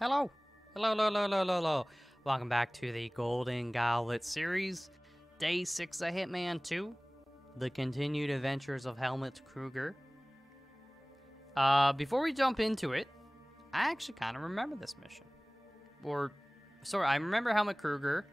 Hello. Hello, hello, hello, hello, hello. Welcome back to the Golden Goblet series. Day 6 of Hitman 2. The continued adventures of Helmut Kruger. Uh, before we jump into it, I actually kind of remember this mission. Or, sorry, I remember Helmut Kruger.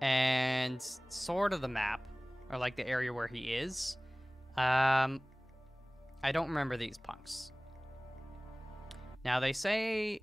And sort of the map, or like the area where he is. Um, I don't remember these punks. Now they say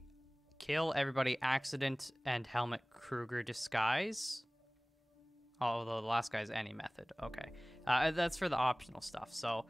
kill everybody accident and Helmut Kruger disguise. Although the last guy's any method. Okay. Uh, that's for the optional stuff. So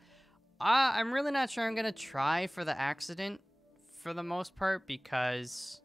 uh, I'm really not sure I'm going to try for the accident for the most part because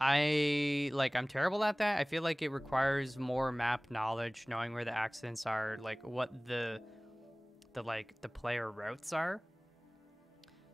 I like I'm terrible at that. I feel like it requires more map knowledge, knowing where the accidents are, like what the the like the player routes are.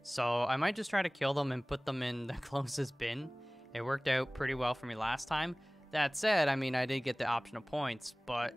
So I might just try to kill them and put them in the closest bin. It worked out pretty well for me last time. That said, I mean, I did get the optional points, but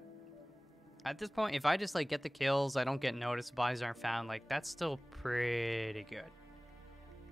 at this point, if I just like get the kills, I don't get noticed, bodies aren't found, like that's still pretty good.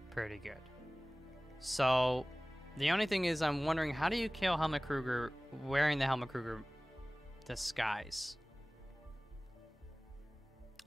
Pretty good. So the only thing is I'm wondering how do you kill Helmut Kruger wearing the Helmut Kruger disguise?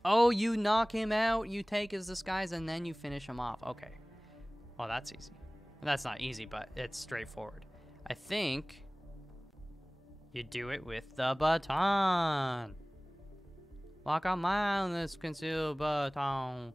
Oh, you knock him out, you take his disguise, and then you finish him off. Okay. Well, that's easy. That's not easy, but it's straightforward. I think you do it with the baton. Walk a mile in this concealed baton.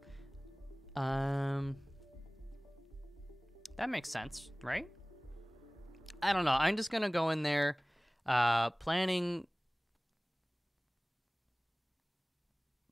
Um, that makes sense, right? I don't know. I'm just gonna go in there, uh, planning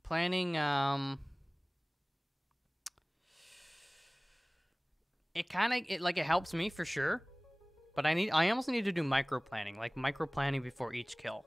planning um it kind of it like it helps me for sure but i need i almost need to do micro planning like micro planning before each kill.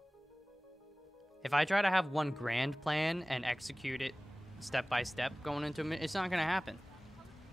If i try to have one grand plan and execute it step by step going into it it's not gonna happen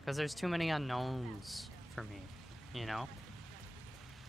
because there's too many unknowns for me you know?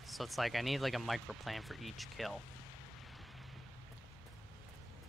So it's like i need like a micro plan for each kill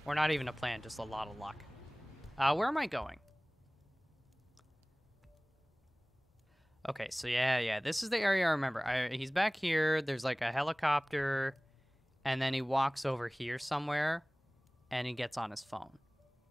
or not even a plan, just a lot of luck. Uh, where am I going? Okay, so yeah, yeah, this is the area I remember. I, he's back here. There's like a helicopter, and then he walks over here somewhere, and he gets on his phone.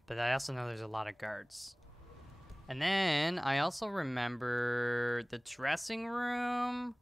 But I also know there's a lot of guards. And then I also remember the dressing room.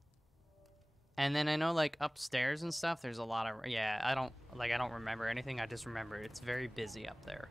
And then I know like upstairs and stuff, there's a lot of, yeah, I don't, like I don't remember anything. I just remember it's very busy up there.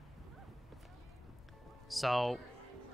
So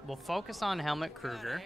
we'll focus on Helmut Kruger.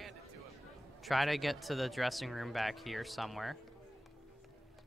Try to get to the dressing room back here somewhere.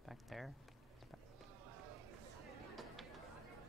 Back there.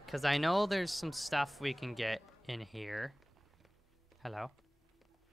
Because I know there's some stuff we can get in here. Hello?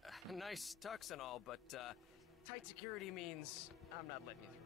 Uh, nice tux and all, but uh, tight security means I'm not letting you through.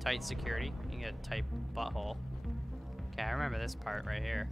Tight security. You can get a tight butthole. Okay, I remember this part right here.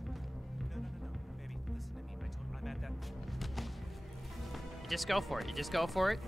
You just go for it. You just go for it.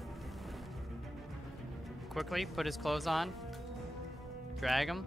Quickly, put his clothes on. Drag him.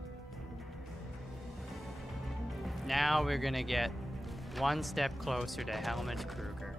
Now we're gonna get one step closer to Helmut Kruger.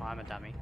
Oh, I'm a dummy.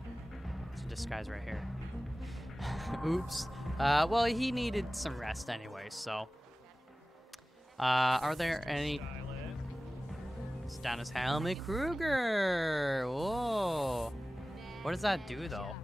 It's a disguise right here. Oops. Uh, well, he needed some rest anyway, so. Uh, are there any... It's down as Kruger! Whoa! What does that do, though?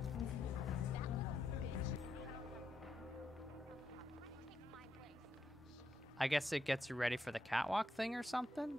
I guess it gets you ready for the catwalk thing or something?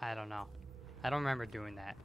I don't know. I don't remember doing that.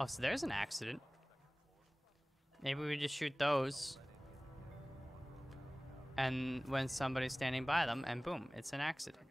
Oh, so there's an accident. Maybe we just shoot those. And when somebody's standing by them, and boom, it's an accident.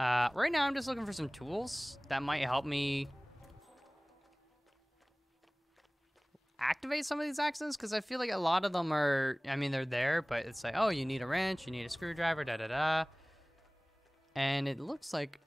Uh, right now, I'm just looking for some tools that might help me activate some of these accidents because I feel like a lot of them are, I mean, they're there, but it's like, oh, you need a wrench, you need a screwdriver, da da da. And it looks like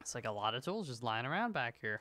it's like a lot of tools just lying around back here.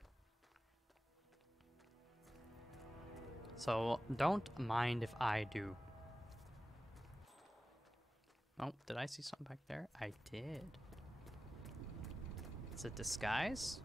So don't mind if I do. Oh, did I see something back there? I did. It's a disguise.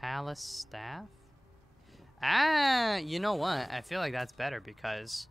Palace staff. Ah, you know what? I feel like that's better because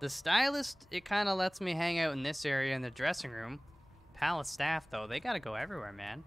the stylist, it kind of lets me hang out in this area in the dressing room. Palace staff, though, they gotta go everywhere, man.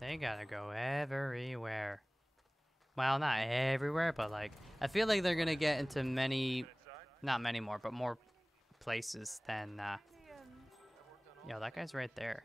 They gotta go everywhere. Well, not everywhere, but like, I feel like they're gonna get into many, not many more, but more places than, uh, yo, that guy's right there.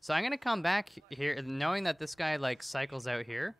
So I'm gonna come back here, knowing that this guy like cycles out here.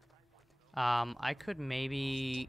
Um, I could maybe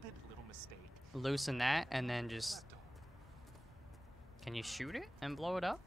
loosen that and then just. Can you shoot it and blow it up?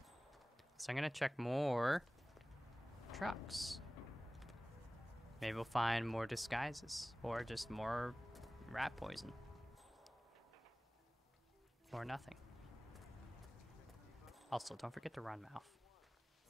So I'm gonna check more trucks. Maybe we'll find more disguises or just more rat poison. Or nothing. Also, don't forget to run, mouth.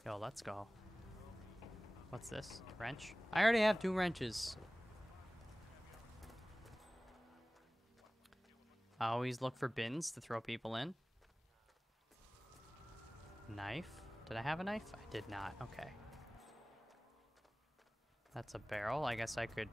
Yo, let's go. What's this? Wrench? I already have two wrenches. I always look for bins to throw people in. Knife? Did I have a knife? I did not. Okay. That's a barrel. I guess I could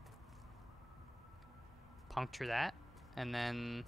puncture that and then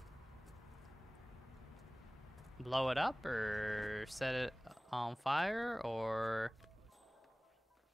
blow it up or set it on fire or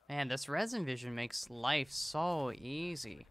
man this resin vision makes life so easy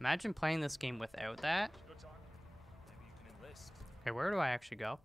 imagine playing this game without that okay where do i actually go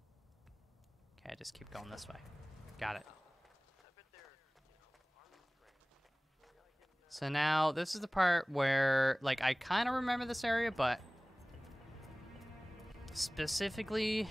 okay i just keep going this way got it so now this is the part where like i kind of remember this area but specifically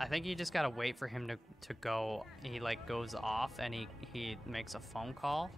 I think you just gotta wait for him to, to go. He like goes off and he, he makes a phone call.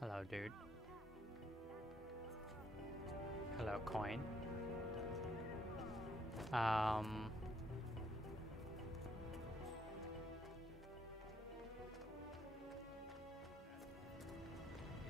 Hello, dude. Hello, coin. Um.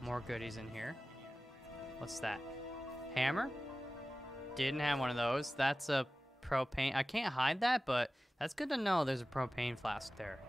More goodies in here. What's that? Hammer? Didn't have one of those. That's a propane. I can't hide that, but that's good to know there's a propane flask there.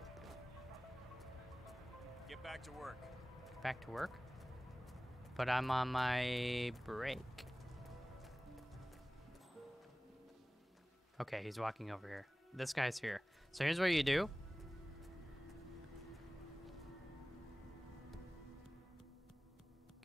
Get back to work. Back to work. But I'm on my break. Okay, he's walking over here. This guy's here. So here's what you do.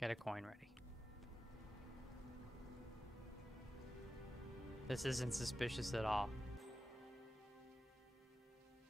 Get a coin ready. This isn't suspicious at all.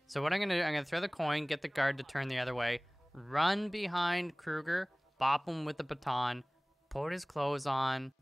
So what I'm gonna do, I'm gonna throw the coin, get the guard to turn the other way, run behind Kruger, bop him with the baton, put his clothes on,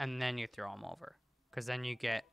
and then you throw him over. Cause then you get,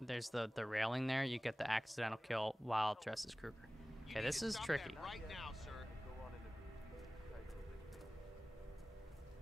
there's the, the railing there, you get the accidental kill while dressed as Kruger. Okay, this is tricky. Right now, sir.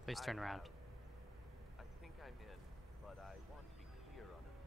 Please turn around. I think I'm in, but I want to be clear on it.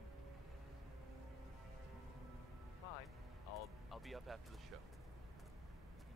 Fine, I'll I'll be up after the show.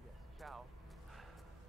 Yes, ciao.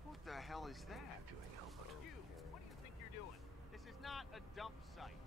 What the hell is that? Doing Helmut. You, what do you think you're doing? This is not a dump site.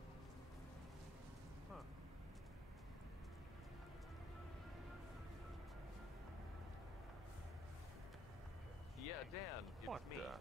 Yeah, Dan, it's What me. the-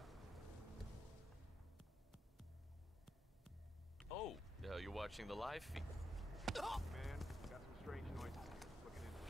Oh, uh, you're watching the live feed. Man, got some strange noises. Looking into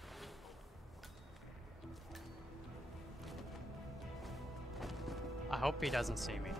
I hope he doesn't see me.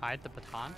Hide the baton.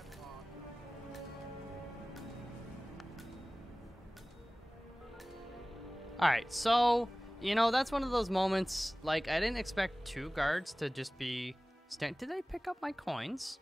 Alright, so, you know, that's one of those moments, like, I didn't expect two guards to just be... Stand Did they pick up my coins?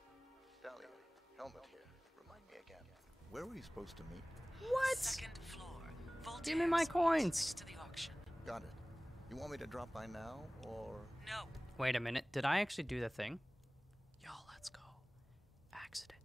Dahlia, Helmut here. Remind me again. Where were you supposed to meet? What? Second floor. Give me my coins. to the auction. Got it. You want me to drop by now, or No. Wait a minute, did I actually do the thing? Yo, let's go. Accident.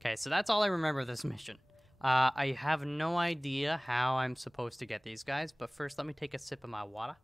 Okay, so that's all I remember of this mission. Uh, I have no idea how I'm supposed to get these guys, but first let me take a sip of my water.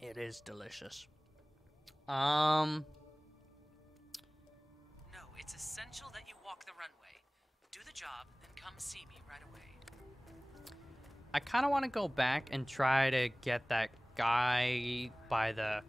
It is delicious. Um, No. It's essential that you walk the runway. Do the job, then come see me right away. I kind of want to go back and try to get that guy by the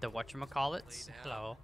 the whatchamacallits. Hello.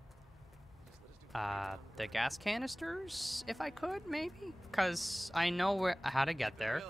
Uh, the gas canisters, if I could, maybe? Because I know where how to get there.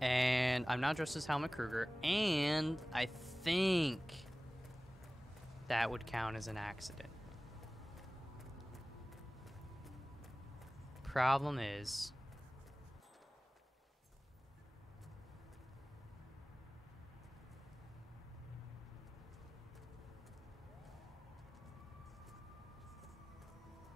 And I'm not dressed as Helmut Kruger. And I think that would count as an accident. Problem is,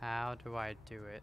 how do I do it?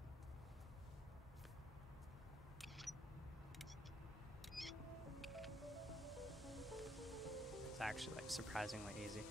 It's actually like surprisingly easy.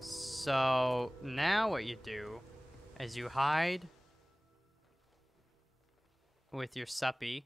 So now what you do is you hide with your suppy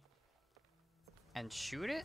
and shoot it.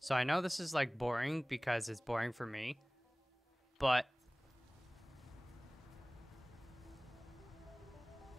So I know this is like boring because it's boring for me, but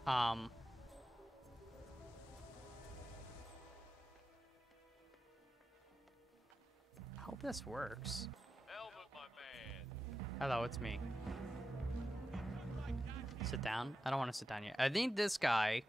um this works. Hello, it's me. Sit down? I don't want to sit down yet. I think this guy.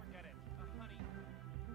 Forget it. Honey,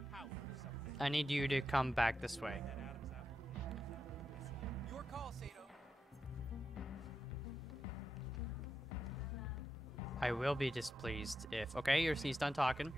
house or something. I need you to come back this way. That Adam's apple. Your call, Sato. I will be displeased if. Okay, you're, he's done talking.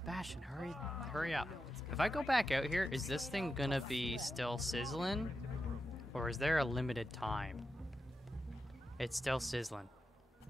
Sebastian, hurry, hurry up. If I go back out here, is this thing gonna be still sizzling? Or is there a limited time? It's still sizzling.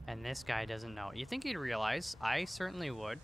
And this guy doesn't know. You think he'd realize? I certainly would.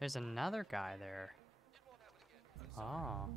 There's another guy there. Oh.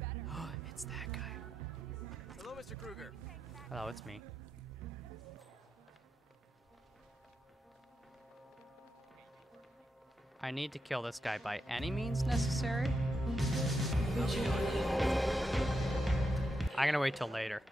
it's that guy. Hello, Mr. Kruger. Hello, it's me. I need to kill this guy by any means necessary. I'm gonna wait till later.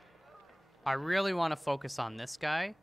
I really want to focus on this guy.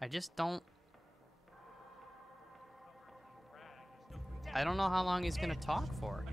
I just don't. I don't know how long he's gonna talk for.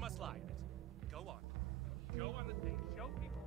Must lie. Go on. Go on the stage. Show people.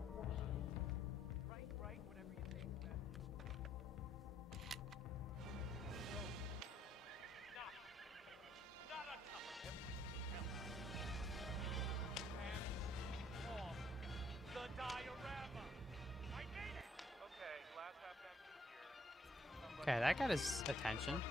Okay, that got his attention.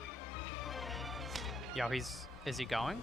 Yo, he's. Is he going?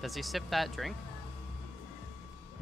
Does he sip that drink?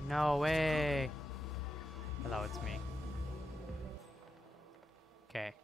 No way. Hello, it's me. Okay.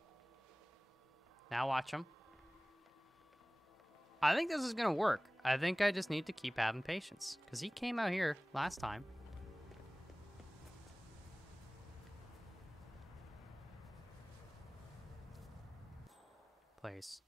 Now watch him. I think this is gonna work. I think I just need to keep having patience. Because he came out here last time. Please.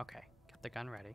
Okay, get the gun ready.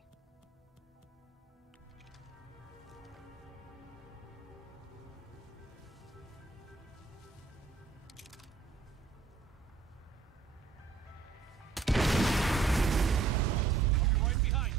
Right behind.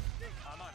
I'm on.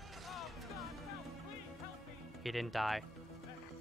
He didn't die.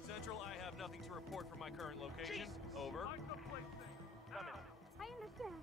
Central, I have nothing to report from my current location. Over. I understand.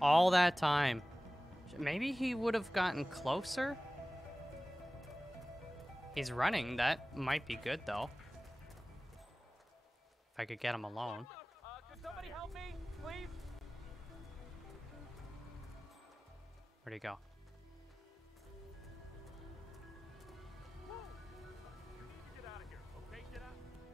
All that time. Maybe he would have gotten closer? He's running. That might be good, though. If I could get him alone. Uh, could somebody help me, please? Where'd he go?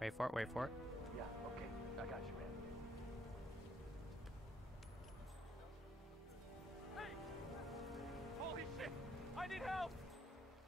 Wait for it, wait for it. Yeah, okay. I got you, need help!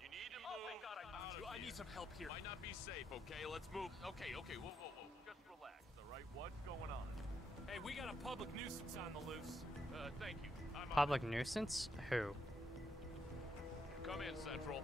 You need to Oh my God, I out of you. I here. need some help here. Might not be safe, okay? Let's move. Okay, okay, whoa, whoa, whoa. Just relax, all right? What's going on? Hey, we got a public nuisance on the loose. Uh, thank you. I'm on Public nuisance? Who? Come in, Central.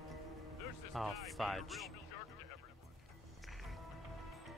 There's this Oh, guy fudge. real jerk to everyone.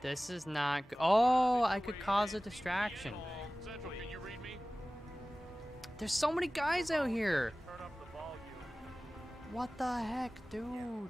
This is not g- Oh, I could cause a distraction. Central, can you read me? There's so many guys out here. What the heck, dude?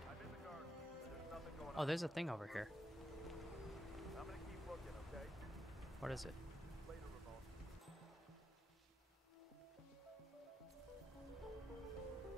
Oh, there's a thing over here. What is it?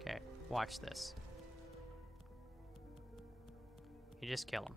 Okay, watch this. You just kill him.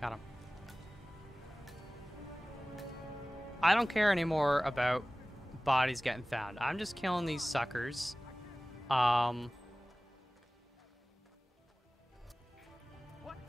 Got him. I don't care anymore about bodies getting found. I'm just killing these suckers. Um.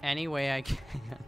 Any way I can.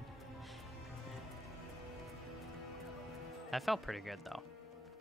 that felt pretty good though.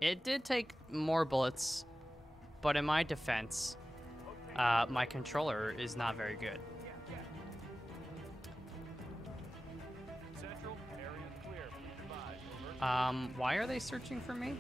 It did take more bullets, but in my defense, uh, my controller is not very good. Um, why are they searching for me?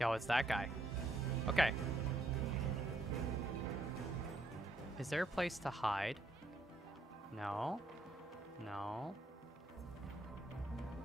Yo, it's that guy. Okay. Is there a place to hide? No. No.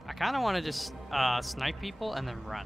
I kind of want to just uh, snipe people and then run.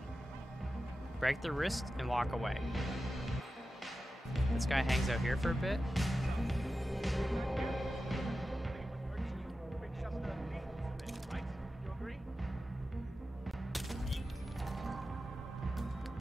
Break their wrist and walk away. This guy hangs out here for a bit.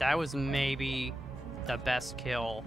That was maybe the best kill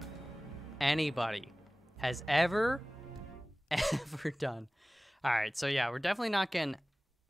anybody has ever, ever done. All right, so yeah, we're definitely not getting.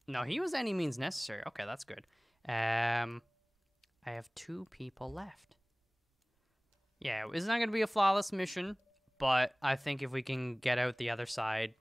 No, he was any means necessary. Okay, that's good. Um, I have two people left. Yeah, it's not going to be a flawless mission, but I think if we can get out the other side,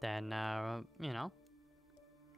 then, uh, you know,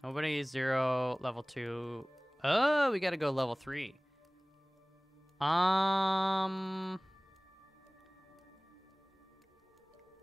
nobody zero, level two. Oh, we got to go level three. Um,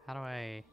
how do I?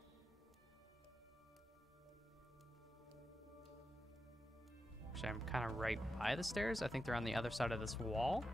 Actually, I'm kind of right by the stairs. I think they're on the other side of this wall.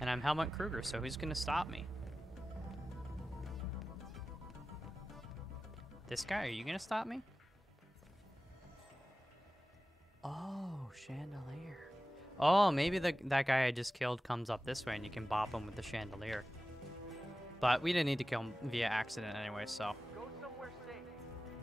And I'm Helmut Kruger, so who's gonna stop me? This guy, are you gonna stop me? Oh, chandelier. Oh, maybe the that guy I just killed comes up this way and you can bop him with the chandelier. But we didn't need to kill him via accident anyway, so. Go somewhere safe.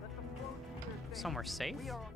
Let the flow do their thing. Somewhere safe? We are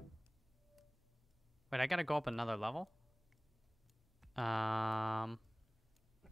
Wait, I gotta go up another level? Um,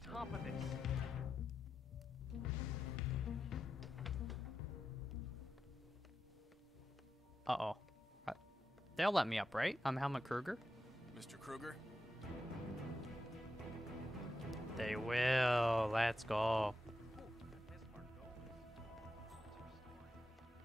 top of this. uh-oh. They'll let me up, right? I'm Helmut Kruger? Mr. Kruger? They will. Let's go.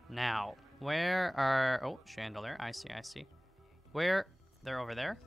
Now, where are... Oh, chandelier. I see, I see. Where? They're over there?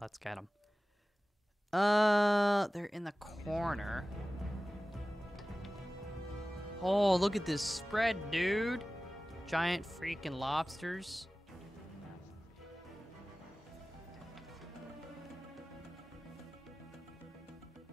Let's get them. Uh, they're in the corner. Oh, look at this spread, dude. Giant freaking lobsters.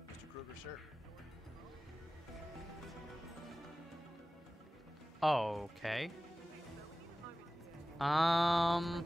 Mr. Kruger, sir. Okay. Um...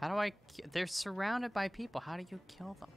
How do I... They're surrounded by people. How do you kill them?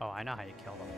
Oh, I know how you kill them.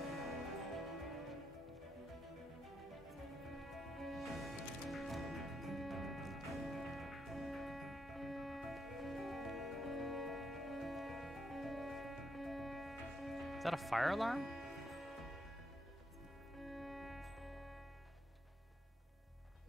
that a fire alarm?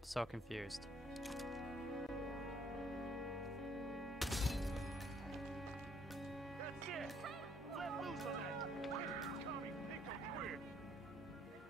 So confused.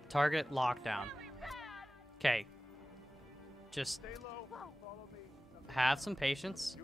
Target lockdown. Okay. Just have some patience.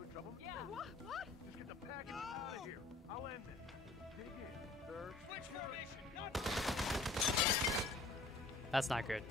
That's not good.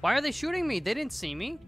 Why are they shooting me? They didn't see me.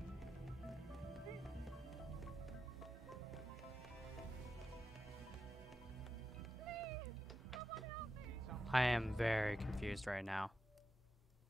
I am very confused right now.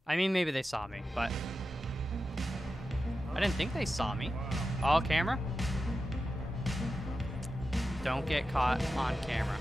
I mean, maybe they saw me, but I didn't think they saw me. All camera? Don't get caught on camera.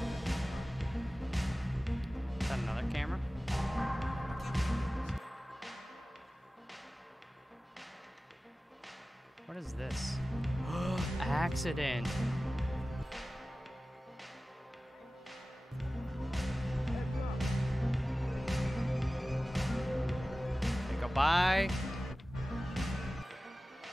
What is this? Accident. Goodbye.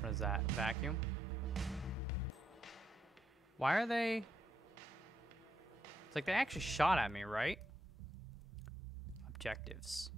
What is that? Vacuum? Why are they... It's like they actually shot at me, right? Objectives.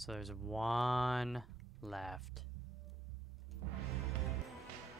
So there's one left.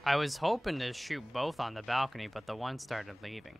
I was hoping to shoot both on the balcony, but the one started leaving.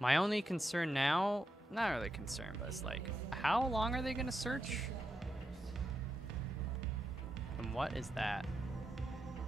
My only concern now, not really concern, but it's like, how long are they gonna search? And what is that?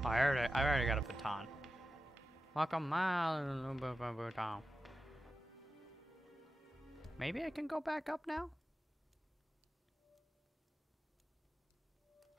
Oh, I already, I already got a baton. Walk a mile baton. Maybe I can go back up now?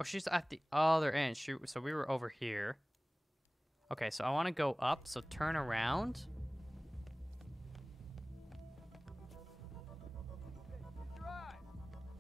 Oh, she's at the other end. Shoot, so we were over here. Okay, so I want to go up, so turn around.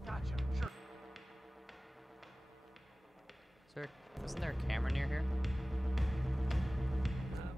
Gotcha. Sure. Is there, wasn't there a camera near here? Um,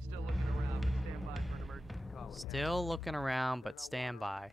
still looking around, but stand by for an emergency call. Still looking around, but stand by.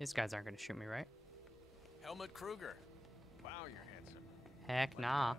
These guys aren't going to shoot me, right? Helmut Kruger. Wow, you're handsome. Heck nah.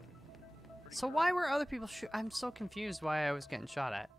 So why were other people shoot? I'm so confused why I was getting shot at.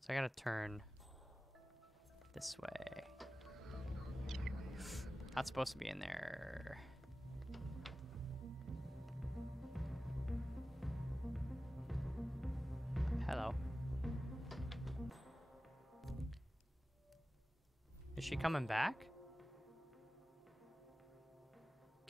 So I gotta turn this way. Not supposed to be in there. Hello. Is she coming back?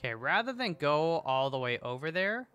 Okay, rather than go all the way over there,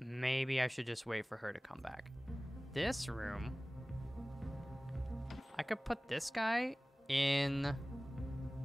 maybe I should just wait for her to come back. This room, I could put this guy in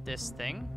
this thing.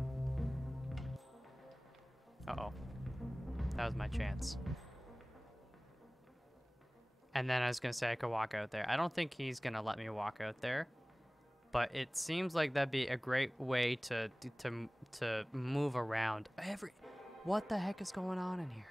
Uh-oh. That was my chance. And then I was going to say I could walk out there. I don't think he's going to let me walk out there but it seems like that'd be a great way to to to move around. Every what the heck is going on in here?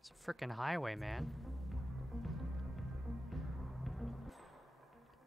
It's a freaking highway man.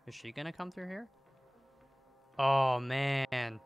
Is she gonna come through here? Oh man.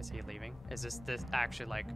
Is he leaving? Is this this actually like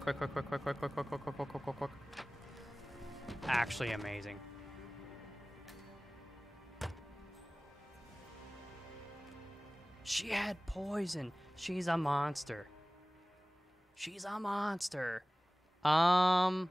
quick, quick, quick, quick, quick, quick, quick, quick, quick, quick, quick, quick, quick. Actually amazing. She had poison. She's a monster. She's a monster. Um.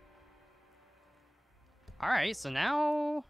All right, so now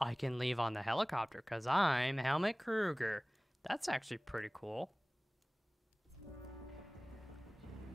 I can leave on the helicopter because I'm Helmut Kruger. That's actually pretty cool.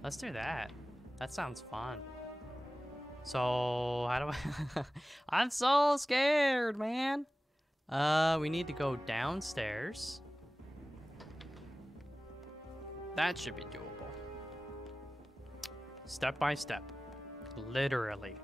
Let's do that. That sounds fun. So, how do I... I'm so scared, man. Uh, we need to go downstairs. That should be doable. Step by step. Literally.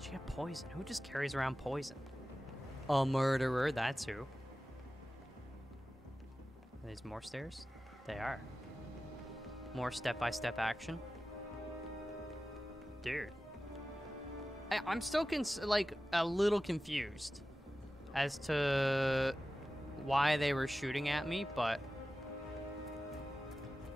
She had poison. Who just carries around poison? A murderer, that's who. Are these more stairs? They are. More step-by-step action. Dude. I, I'm still like a little confused as to why they were shooting at me, but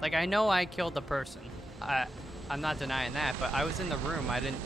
like I know I killed the person. I I'm not denying that, but I was in the room. I didn't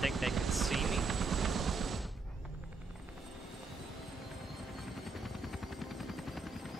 think they could see me.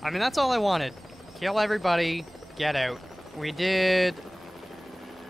I mean, that's all I wanted. Kill everybody, get out. We did,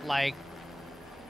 like,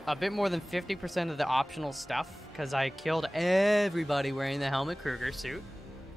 a bit more than 50% of the optional stuff, because I killed everybody wearing the Helmut Kruger suit.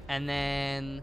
And then,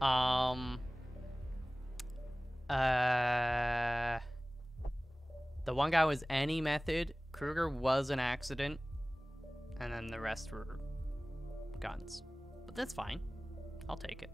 um, uh, the one guy was any method. Kruger was an accident. And then the rest were guns. But that's fine. I'll take it.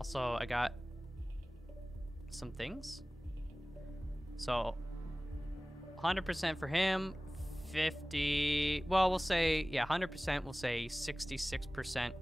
Also, I got some things. So, 100% for him. 50... Well, we'll say... Yeah, 100%. We'll say 66%.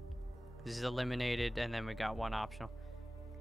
This is eliminated. And then we got one optional.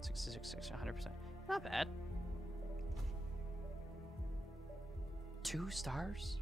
66, 100%. Not bad. Two stars?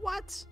What?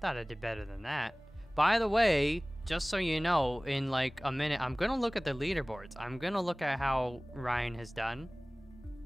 Thought I did better than that. By the way, just so you know, in like a minute, I'm gonna look at the leaderboards. I'm gonna look at how Ryan has done.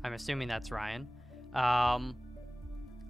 I'm assuming that's Ryan. Um,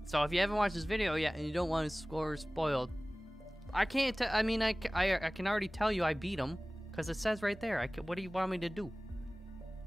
so if you haven't watched this video yet and you don't want his score spoiled, I can't. T- I mean, I, I, I can already tell you I beat him because it says right there. What do you want me to do?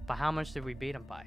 But how much did we beat him by?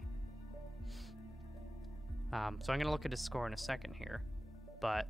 Um, so I'm gonna look at his score in a second here, but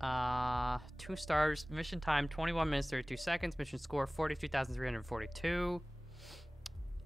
uh, two stars. Mission time 21 minutes 32 seconds. Mission score 42,342.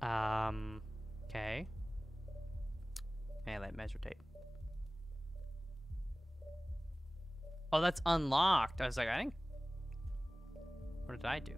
Um, okay. Melee measure tape. Oh, that's unlocked. I was like, I think. What did I do?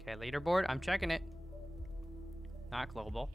Okay, leaderboard. I'm checking it. Not global.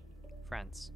Friends.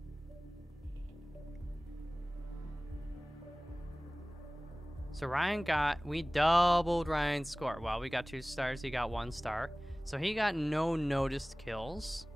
So Ryan got, we doubled Ryan's score. Well, we got two stars, he got one star. So he got no noticed kills.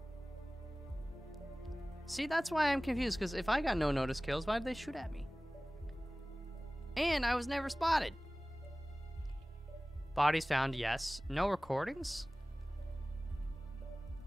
See, that's why I'm confused, because if I got no noticed kills, why did they shoot at me? And I was never spotted. Bodies found, yes. No recordings?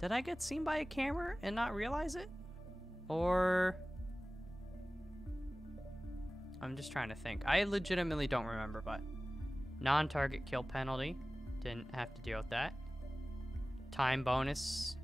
Did I get seen by a camera and not realize it? Or... I'm just trying to think. I legitimately don't remember, but... Non-target kill penalty. Didn't have to deal with that. Time bonus.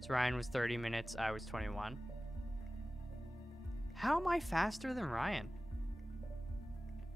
So Ryan was 30 minutes, I was 21. How am I faster than Ryan?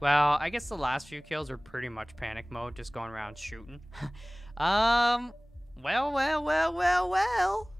Well, I guess the last few kills were pretty much panic mode, just going around shooting. um, well, well, well, well, well.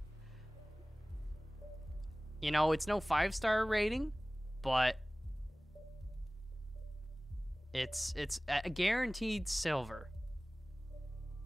You know, it's no five-star rating, but it's it's a guaranteed silver.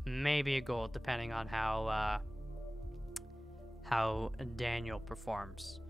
Maybe a gold, depending on how uh, how Daniel performs.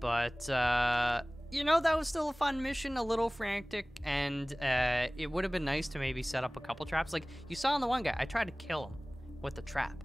But uh, you know, that was still a fun mission, a little frantic, and uh, it would have been nice to maybe set up a couple traps. Like you saw in the one guy, I tried to kill him with the trap.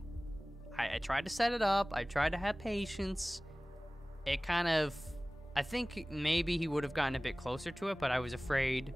I, I tried to set it up. I tried to have patience. It kind of, I think maybe he would have gotten a bit closer to it, but I was afraid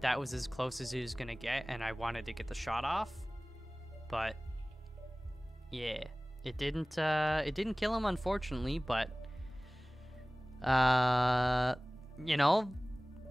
that was as close as he was gonna get, and I wanted to get the shot off. But yeah, it didn't. Uh, it didn't kill him, unfortunately. But uh, you know,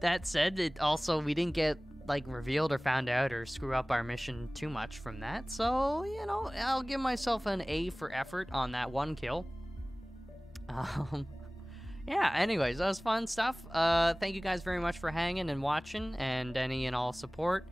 that said, it also we didn't get like revealed or found out or screw up our mission too much from that. So you know, I'll give myself an A for effort on that one kill. Um, yeah. Anyways, that was fun stuff. Uh, thank you guys very much for hanging and watching, and any and all support.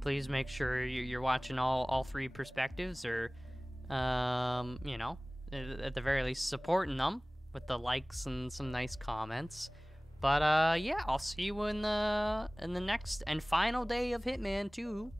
Please make sure you- you're watching all all three perspectives, or um, you know, at at the very least supporting them with the likes and some nice comments. But uh, yeah, I'll see you in the in the next and final day of Hitman 2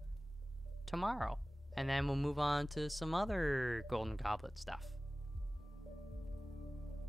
tomorrow, and then we'll move on to some other Golden Goblet stuff.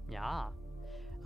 Yeah.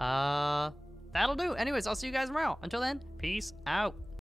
Uh, that'll do. Anyways, I'll see you guys tomorrow. Until then, peace out.